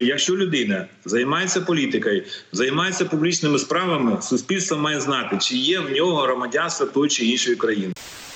Якщо людина займається політикою, займається публічними справами, суспільство має знати, чи є в нього громадянство тої чи іншої країни.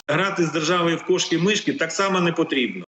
Грати з державою в кошки-мишки так само не потрібно. –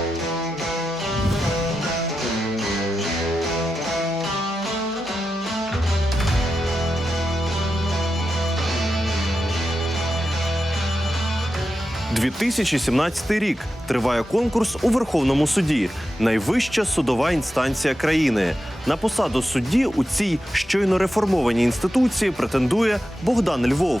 2017 рік триває конкурс у Верховному суді, найвища судова інстанція країни. На посаду судді у цій щойно реформованій інституції претендує Богдан Львов.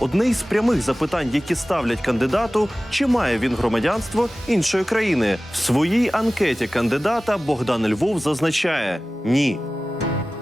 Одне із прямих запитань, які ставлять кандидату, чи має він громадянство іншої країни. В своїй анкеті кандидата Богдан Львов зазначає ні.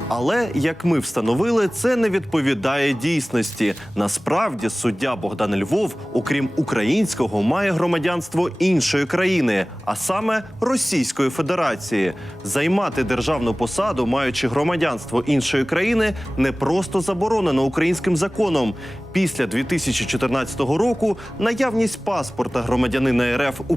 Але як ми встановили, це не відповідає дійсності. Насправді суддя Богдан Львов, окрім українського, має громадянство іншої країни, а саме Російської Федерації. Займати державну посаду, маючи громадянство іншої країни, не просто заборонено українським законом. Після 2014 року наявність паспорта громадянина РФ у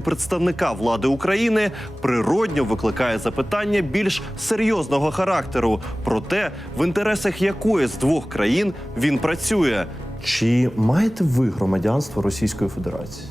представника влади України природньо викликає запитання більш серйозного характеру про те, в інтересах якої з двох країн він працює. Чи маєте ви громадянство Російської Федерації?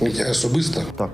Я особисто Так.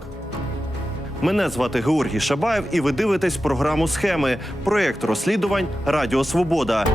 Мене звати Георгій Шабаєв, і ви дивитесь програму Схеми проєкт розслідувань Радіо Свобода.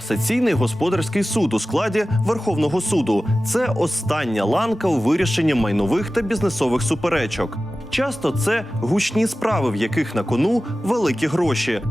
Касаційний господарський суд у складі Верховного суду це остання ланка у вирішенні майнових та бізнесових суперечок. Часто це гучні справи, в яких на кону великі гроші.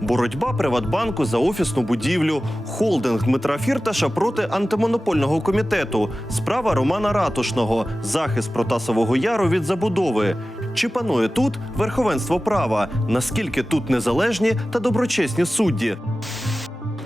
Боротьба Приватбанку за офісну будівлю, холдинг Дмитра Фірташа проти антимонопольного комітету, справа Романа Ратушного, захист Протасового Яру від забудови. Чи панує тут верховенство права? Наскільки тут незалежні та доброчесні судді?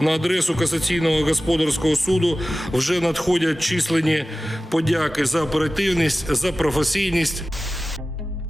На адресу касаційного господарського суду вже надходять численні подяки за оперативність, за професійність.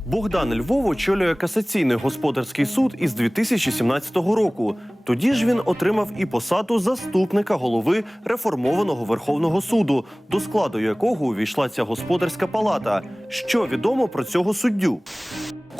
Богдан Львов очолює касаційний господарський суд із 2017 року. Тоді ж він отримав і посаду заступника голови реформованого Верховного суду, до складу якого увійшла ця господарська палата. Що відомо про цього суддю?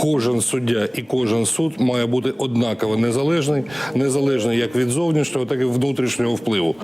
Кожен суддя і кожен суд має бути однаково незалежний, незалежний як від зовнішнього, так і внутрішнього впливу.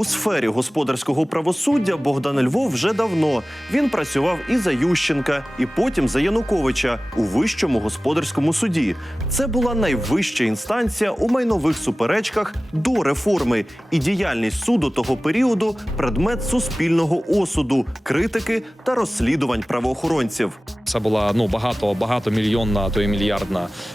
У сфері господарського правосуддя Богдан Львов вже давно. Він працював і за Ющенка, і потім за Януковича у вищому господарському суді. Це була найвища інстанція у майнових суперечках до реформи, і діяльність суду того періоду предмет суспільного осуду, критики та розслідувань правоохоронців. Це була ну багато багатомільйонна, то й мільярдна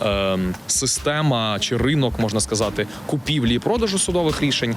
ем, система чи ринок, можна сказати, купівлі і продажу судових рішень.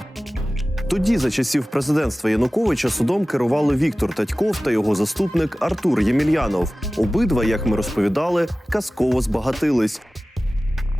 Тоді, за часів президентства Януковича, судом керували Віктор Татьков та його заступник Артур Ємельянов. Обидва, як ми розповідали, казково збагатились.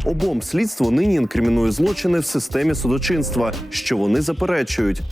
Обом слідство нині інкримінує злочини в системі судочинства, що вони заперечують.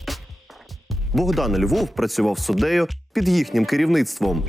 Богдан Львов працював суддею під їхнім керівництвом.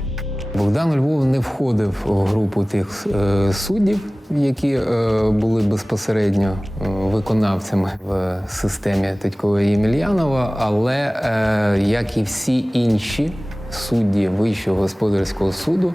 Богдан Львов не входив у групу тих е, суддів, які е, були безпосередньо е, виконавцями в системі Тетькова Ємельянова, але як і всі інші судді Вищого господарського суду,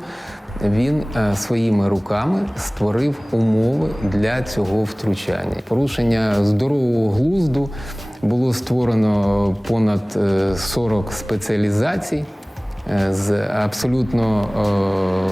він своїми руками створив умови для цього втручання. Порушення здорового глузду було створено понад е, 40 спеціалізацій з абсолютно,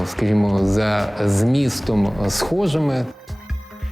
е, скажімо, за змістом схожими.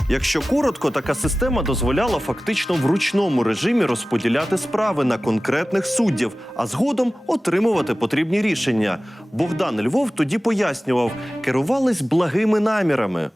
Якщо коротко, така система дозволяла фактично в ручному режимі розподіляти справи на конкретних суддів, а згодом отримувати потрібні рішення. Богдан Львов тоді пояснював, керувались благими намірами.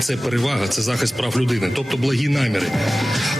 Це перевага, це захист прав людини, тобто благі наміри.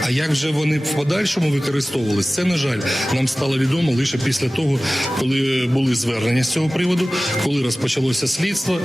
А як же вони в подальшому використовувались? Це, на жаль, нам стало відомо лише після того, коли були звернення з цього приводу, коли розпочалося слідство.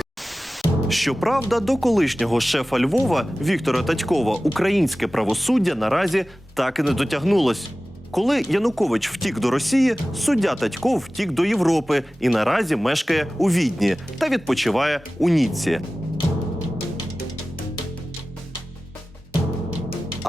Щоправда, до колишнього шефа Львова Віктора Татькова українське правосуддя наразі так і не дотягнулось. Коли Янукович втік до Росії, суддя Татьков втік до Європи і наразі мешкає у Відні та відпочиває у Ніцці.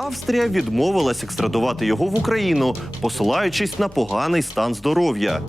Австрія відмовилась екстрадувати його в Україну, посилаючись на поганий стан здоров'я.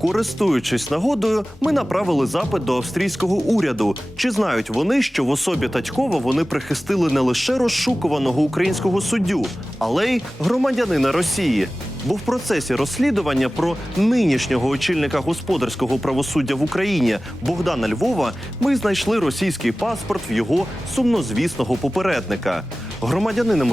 Користуючись нагодою, ми направили запит до австрійського уряду. Чи знають вони, що в особі Татькова вони прихистили не лише розшукуваного українського суддю, але й громадянина Росії? Бо в процесі розслідування про нинішнього очільника господарського правосуддя в Україні Богдана Львова ми знайшли російський паспорт в його сумнозвісного попередника. Громадянином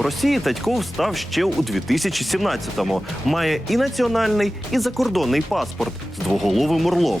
Росії Татьков став ще у 2017-му. Має і національний, і закордонний паспорт з двоголовим орлом.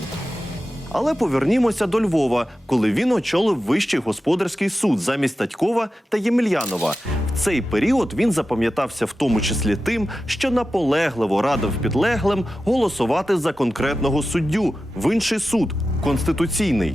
Але повернімося до Львова, коли він очолив вищий господарський суд замість Татькова та Ємельянова. В цей період він запам'ятався в тому числі тим, що наполегливо радив підлеглим голосувати за конкретного суддю в інший суд конституційний.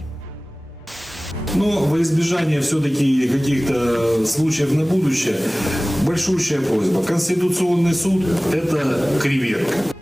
Но во избежание все-таки каких-то случаев на будущее, большущая просьба. Конституционный суд – это креветка.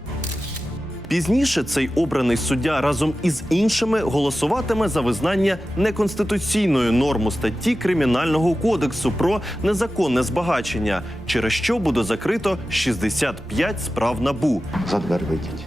Пізніше цей обраний суддя разом із іншими голосуватиме за визнання неконституційною норму статті Кримінального кодексу про незаконне збагачення, через що буде закрито 65 справ набу. За двері вийдіть.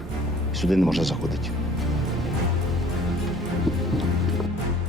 Сюди не можна заходити.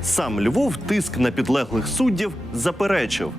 Сам Львов тиск на підлеглих суддів заперечив.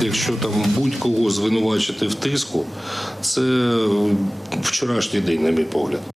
Якщо там будь-кого звинувачити в тиску, це вчорашній день, на мій погляд.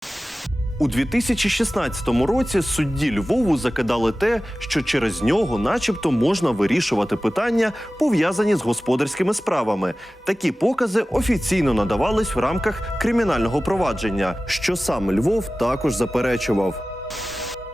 У 2016 році судді Львову закидали те, що через нього, начебто, можна вирішувати питання, пов'язані з господарськими справами. Такі покази офіційно надавались в рамках кримінального провадження, що сам Львов також заперечував.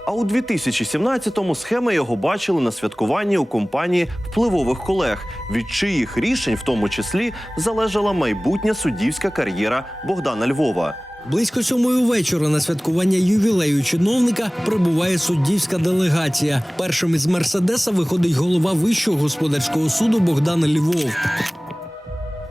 А у 2017-му схеми його бачили на святкуванні у компанії впливових колег, від чиїх рішень, в тому числі, залежала майбутня суддівська кар'єра Богдана Львова. Близько сьомої вечора на святкування ювілею чиновника прибуває суддівська делегація. Першим із Мерседеса виходить голова Вищого господарського суду Богдан Львов.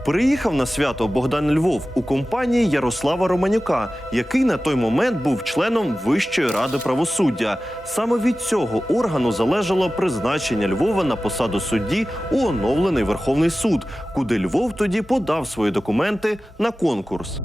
Приїхав на свято Богдан Львов у компанії Ярослава Романюка, який на той момент був членом Вищої ради правосуддя. Саме від цього органу залежало призначення Львова на посаду судді у оновлений Верховний суд, куди Львов тоді подав свої документи на конкурс.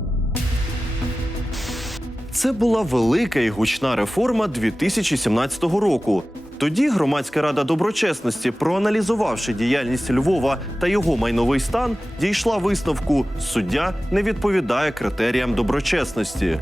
Це була велика і гучна реформа 2017 року. Тоді громадська рада доброчесності, проаналізувавши діяльність Львова та його майновий стан, дійшла висновку: суддя не відповідає критеріям доброчесності.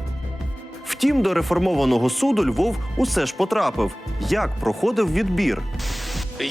Втім, до реформованого суду Львов усе ж потрапив. Як проходив відбір?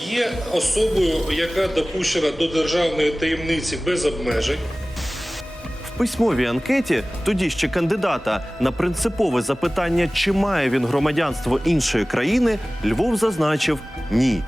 Є особою, яка допущена до державної таємниці без обмежень. Письмовій анкеті тоді ще кандидата на принципове запитання, чи має він громадянство іншої країни, Львов зазначив ні.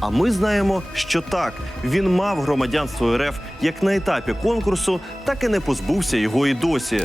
А ми знаємо, що так, він мав громадянство РФ як на етапі конкурсу, так і не позбувся його і досі.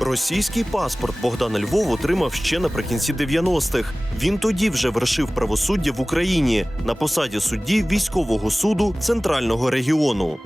Російський паспорт Богдан Львов отримав ще наприкінці 90-х. Він тоді вже вершив правосуддя в Україні на посаді судді військового суду центрального регіону.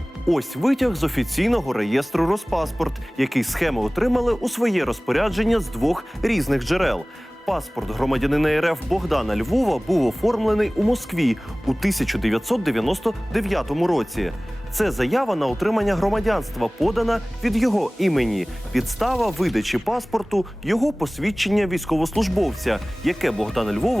Ось витяг з офіційного реєстру Роспаспорт, який схеми отримали у своє розпорядження з двох різних джерел. Паспорт громадянина РФ Богдана Львова був оформлений у Москві у 1999 році. Це заява на отримання громадянства подана від його імені. Підстава видачі паспорту його посвідчення військовослужбовця, яке Богдан Львов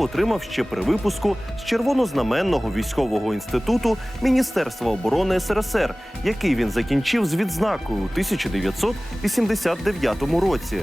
отримав ще при випуску з червонознаменного військового інституту Міністерства оборони СРСР, який він закінчив з відзнакою у 1989 році.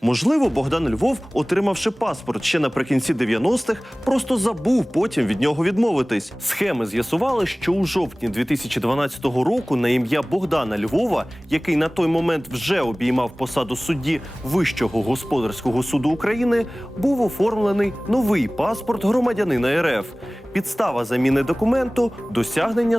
Можливо, Богдан Львов, отримавши паспорт ще наприкінці 90-х, просто забув потім від нього відмовитись. Схеми з'ясували, що у жовтні 2012 року на ім'я Богдана Львова, який на той момент вже обіймав посаду судді Вищого господарського суду України, був оформлений новий паспорт громадянина РФ. Підстава заміни документу досягнення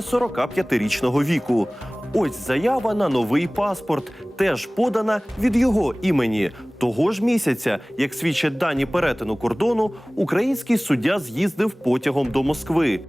45-річного віку. Ось заява на новий паспорт, теж подана від його імені. Того ж місяця, як свідчать дані перетину кордону, український суддя з'їздив потягом до Москви.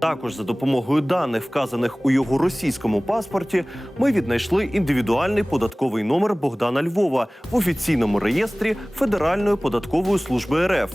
Також за допомогою даних, вказаних у його російському паспорті, ми віднайшли індивідуальний податковий номер Богдана Львова в офіційному реєстрі Федеральної податкової служби РФ.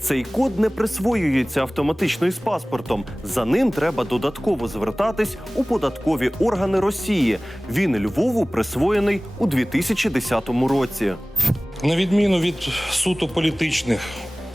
Цей код не присвоюється автоматично із паспортом. За ним треба додатково звертатись у податкові органи Росії. Він Львову присвоєний у 2010 році. На відміну від суто політичних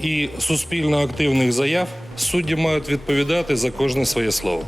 і суспільно активних заяв, судді мають відповідати за кожне своє слово.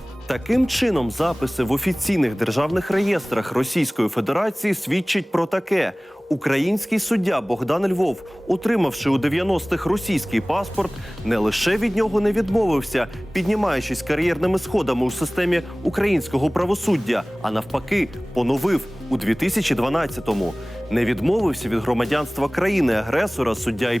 Таким чином, записи в офіційних державних реєстрах Російської Федерації свідчать про таке: український суддя Богдан Львов, отримавши у 90-х російський паспорт, не лише від нього не відмовився, піднімаючись кар'єрними сходами у системі українського правосуддя, а навпаки, поновив у 2012-му. Не відмовився від громадянства країни-агресора суддя і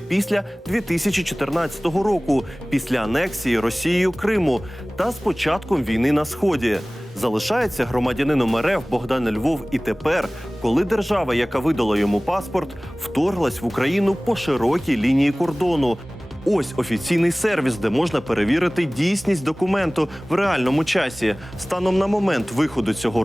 після 2014 року, після анексії Росією Криму та з початком війни на сході. Залишається громадянином РФ Богдан Львов і тепер, коли держава, яка видала йому паспорт, вторглась в Україну по широкій лінії кордону. Ось офіційний сервіс, де можна перевірити дійсність документу в реальному часі. Станом на момент виходу цього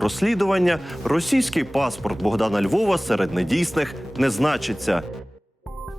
розслідування російський паспорт Богдана Львова серед недійсних не значиться.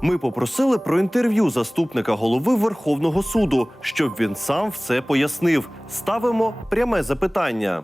Ми попросили про інтерв'ю заступника голови Верховного суду, щоб він сам все пояснив. Ставимо пряме запитання.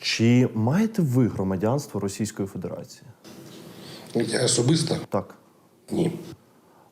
Чи маєте ви громадянство Російської Федерації? Я особисто Так. ні.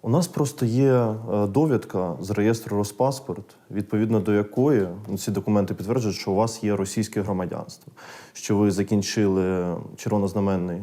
У нас просто є е, довідка з реєстру Роспаспорт, відповідно до якої ну, ці документи підтверджують, що у вас є російське громадянство, що ви закінчили червонознаменний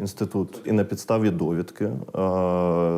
інститут, і на підставі довідки е,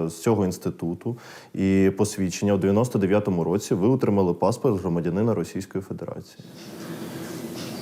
з цього інституту і посвідчення у 99-му році ви отримали паспорт громадянина Російської Федерації.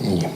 Ні.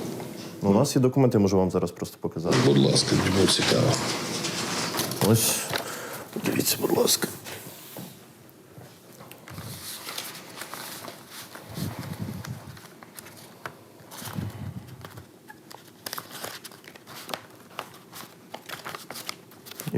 У нас є документи, я можу вам зараз просто показати. Будь ласка, мені цікаво. Ось, подивіться, будь ласка.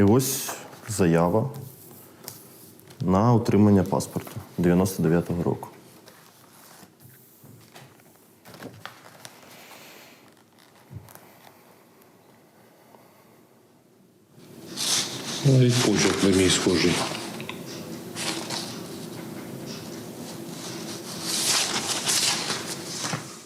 І ось заява на отримання паспорту 99-го року. Навіть почерк на мій схожий.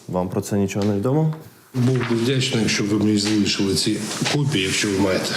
Вам про це нічого не відомо? Був би вдячний, якщо б ви мені залишили ці копії, якщо ви маєте.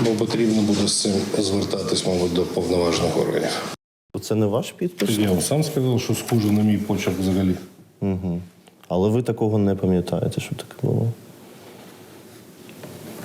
Бо потрібно буде з цим звертатись, мабуть, до повноважних органів. Це не ваш підпис? Я вам сам сказав, що схоже на мій почерк взагалі. Угу. Але ви такого не пам'ятаєте, що таке було?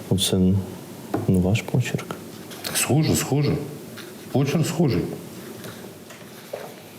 Оце не ваш почерк. Так схоже, схоже. Почерк схожий.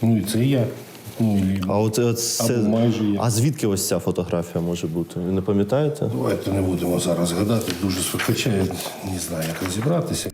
Ну і це я. А от е, це... Або майже є. А звідки ось ця фотографія може бути? Ви не пам'ятаєте? Давайте не будемо зараз згадати. Дуже я не знаю, як розібратися.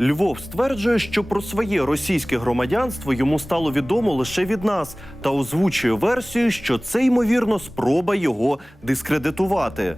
Львов стверджує, що про своє російське громадянство йому стало відомо лише від нас, та озвучує версію, що це ймовірно спроба його дискредитувати.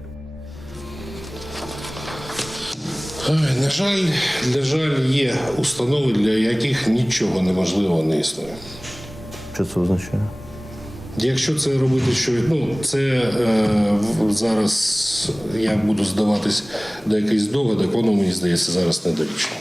Ой, на жаль, на жаль, є установи, для яких нічого неможливо не існує. Що це означає? Якщо це робити, що ну це е, зараз я буду здаватись до якихось догадок, воно мені здається зараз недорічно.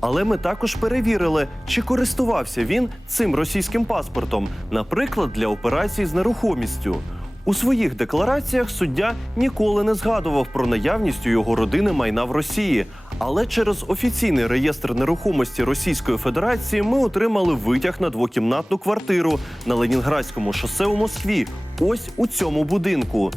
Але ми також перевірили, чи користувався він цим російським паспортом, наприклад, для операцій з нерухомістю. У своїх деклараціях суддя ніколи не згадував про наявність у його родини майна в Росії. Але через офіційний реєстр нерухомості Російської Федерації ми отримали витяг на двокімнатну квартиру на Ленінградському шосе у Москві. Ось у цьому будинку.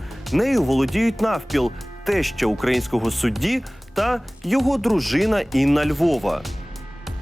Нею володіють навпіл теща українського судді та його дружина Інна Львова.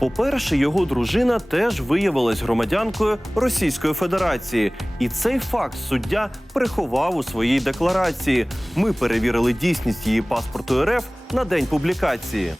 По-перше, його дружина теж виявилась громадянкою Російської Федерації, і цей факт суддя приховав у своїй декларації. Ми перевірили дійсність її паспорту РФ на день публікації.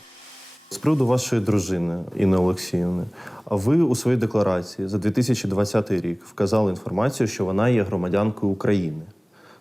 З приводу вашої дружини Інни Олексіївни, а ви у своїй декларації за 2020 рік вказали інформацію, що вона є громадянкою України.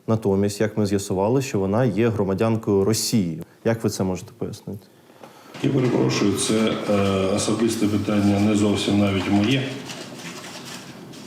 Натомість, як ми з'ясували, що вона є громадянкою Росії. Як ви це можете пояснити? Я перепрошую, це е, особисте питання не зовсім навіть моє.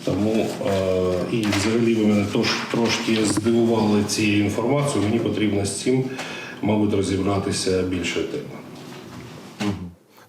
Тому е, і взагалі ви мене тож, трошки здивували цією інформацією. Мені потрібно з цим, мабуть, розібратися більше тема.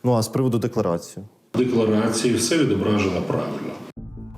Ну а з приводу декларації. Декларації все відображено правильно.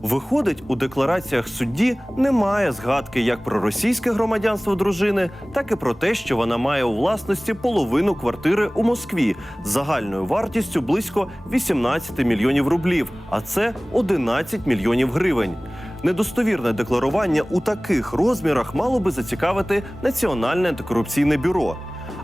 Виходить, у деклараціях судді немає згадки як про російське громадянство дружини, так і про те, що вона має у власності половину квартири у Москві з загальною вартістю близько 18 мільйонів рублів, а це 11 мільйонів гривень. Недостовірне декларування у таких розмірах мало би зацікавити Національне антикорупційне бюро.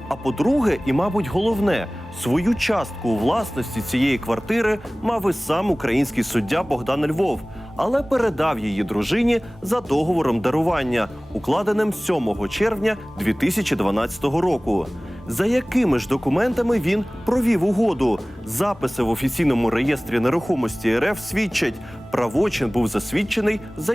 А по-друге, і, мабуть, головне, свою частку у власності цієї квартири мав і сам український суддя Богдан Львов, але передав її дружині за договором дарування, укладеним 7 червня 2012 року. За якими ж документами він провів угоду? Записи в офіційному реєстрі нерухомості РФ свідчать, правочин був засвідчений за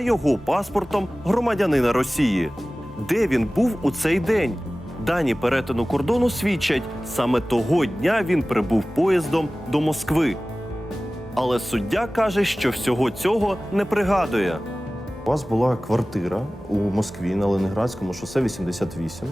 його паспортом громадянина Росії. Де він був у цей день? Дані перетину кордону свідчать, саме того дня він прибув поїздом до Москви. Але суддя каже, що всього цього не пригадує. У вас була квартира у Москві на Ленінградському шосе 88,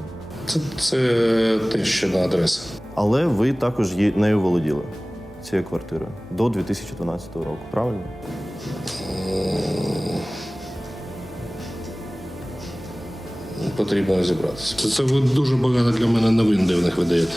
Це, це те, що на адреса. але ви також її- нею володіли цією квартирою до 2012 року, правильно? Потрібно розібратися. Це, це ви дуже багато для мене новин дивних видаєте.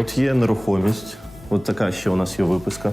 От є нерухомість, от така ще у нас є виписка,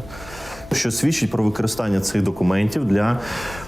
що свідчить про використання цих документів для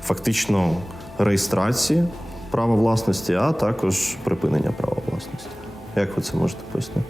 фактично реєстрації права власності, а також припинення права власності. Як ви це можете пояснити?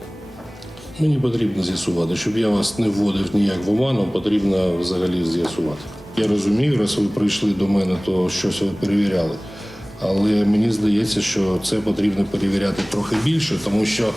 Мені потрібно з'ясувати, щоб я вас не вводив ніяк в оману, потрібно взагалі з'ясувати. Я розумію, раз ви прийшли до мене, то щось ви перевіряли. Але мені здається, що це потрібно перевіряти трохи більше, тому що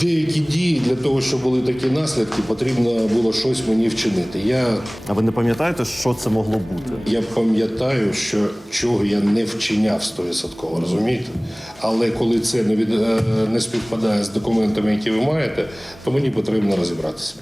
деякі дії для того, щоб були такі наслідки, потрібно було щось мені вчинити. Я, А ви не пам'ятаєте, що це могло бути? я пам'ятаю, що чого я не вчиняв стовідсотково, розумієте? Але коли це не, від, е, не співпадає з документами, які ви маєте, то мені потрібно розібратися.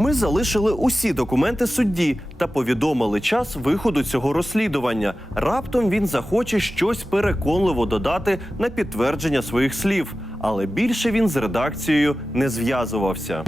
Ми залишили усі документи судді та повідомили час виходу цього розслідування. Раптом він захоче щось переконливо додати на підтвердження своїх слів, але більше він з редакцією не зв'язувався.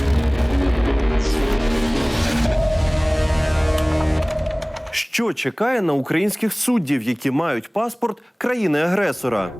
Що чекає на українських суддів, які мають паспорт країни-агресора?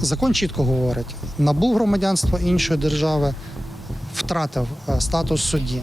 Закон чітко говорить: набув громадянство іншої держави, втратив е, статус судді.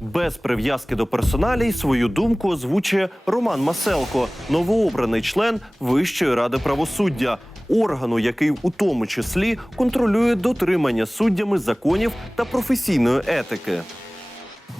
Без прив'язки до персоналій свою думку озвучує Роман Маселко, новообраний член Вищої ради правосуддя, органу, який у тому числі контролює дотримання суддями законів та професійної етики.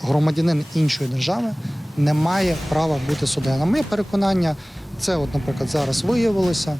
Громадянин іншої держави не має права бути суддею. На моє переконання, це, от, наприклад, зараз виявилося,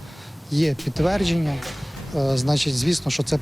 є підтвердження. Е, Значить, звісно, що це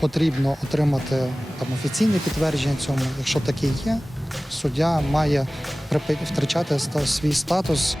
потрібно отримати там офіційне підтвердження цьому. Якщо таке є, суддя має втрачати свій статус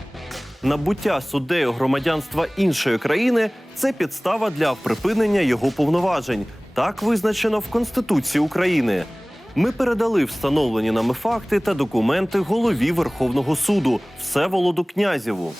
Набуття суддею громадянства іншої країни це підстава для припинення його повноважень. Так визначено в Конституції України. Ми передали встановлені нами факти та документи голові Верховного суду Всеволоду Князєву.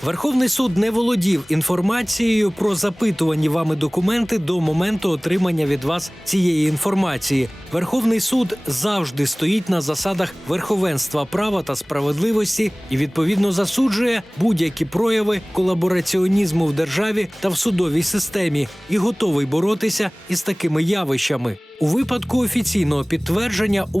Верховний суд не володів інформацією про запитувані вами документи до моменту отримання від вас цієї інформації. Верховний суд завжди стоїть на засадах верховенства права та справедливості і відповідно засуджує будь-які прояви колабораціонізму в державі та в судовій системі і готовий боротися із такими явищами. У випадку офіційного підтвердження у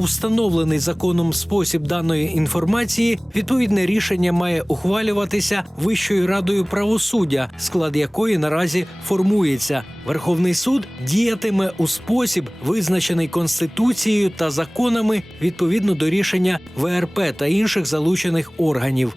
встановлений законом спосіб даної інформації відповідне рішення має ухвалюватися Вищою радою правосуддя, склад якої наразі формується. Верховний суд діятиме у спосіб, визначений конституцією та законами відповідно до рішення ВРП та інших залучених органів.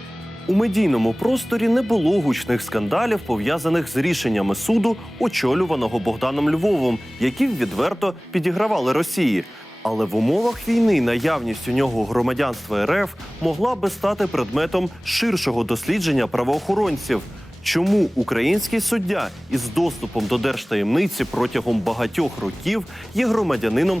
У медійному просторі не було гучних скандалів, пов'язаних з рішеннями суду, очолюваного Богданом Львовом, які відверто підігравали Росії. Але в умовах війни наявність у нього громадянства РФ могла би стати предметом ширшого дослідження правоохоронців. Чому український суддя із доступом до держтаємниці протягом багатьох років є громадянином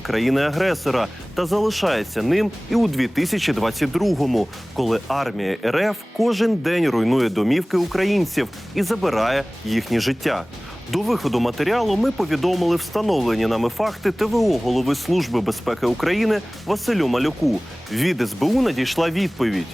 країни-агресора та залишається ним і у 2022-му, коли армія РФ кожен день руйнує домівки українців і забирає їхнє життя? До виходу матеріалу ми повідомили встановлені нами факти ТВО голови Служби безпеки України Василю Малюку. Від СБУ надійшла відповідь.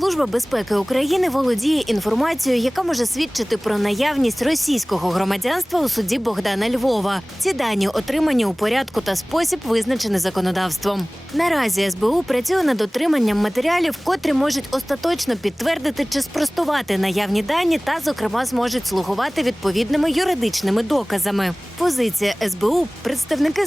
Служба безпеки України володіє інформацією, яка може свідчити про наявність російського громадянства у суді Богдана Львова. Ці дані отримані у порядку та спосіб, визначений законодавством. Наразі СБУ працює над отриманням матеріалів, котрі можуть остаточно підтвердити чи спростувати наявні дані, та, зокрема, зможуть слугувати відповідними юридичними доказами. Позиція СБУ представники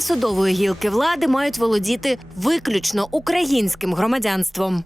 судової гілки влади мають володіти виключно українським громадянством.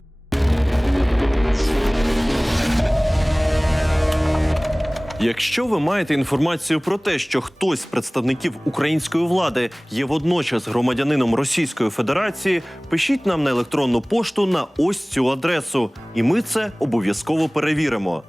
Якщо ви маєте інформацію про те, що хтось з представників української влади є водночас громадянином Російської Федерації, пишіть нам на електронну пошту на ось цю адресу, і ми це обов'язково перевіримо.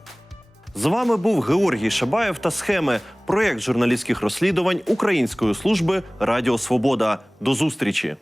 З вами був Георгій Шабаєв та схеми, проєкт журналістських розслідувань Української служби Радіо Свобода. До зустрічі.